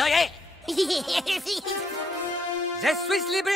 oye! Je suis libre!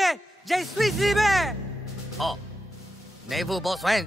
Je suis libre! Oh, n'avez-vous besoin?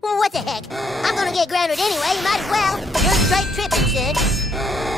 What the heck? I'm gonna get grounded anyway, might as well. You're straight tripping, son.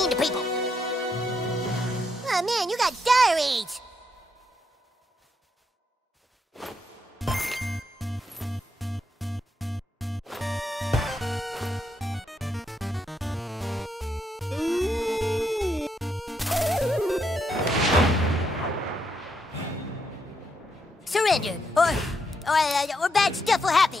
Surrender, or, or, uh, or bad stuff will happen.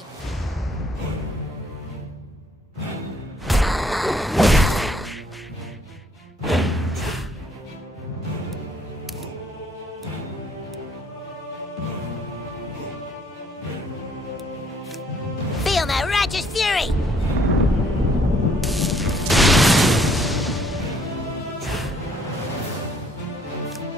Feel my righteous fury!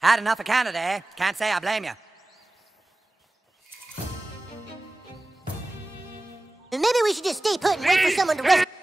Had enough of Canada, eh? Can't say I blame you. Maybe we should just stay put and wait for someone to rescue.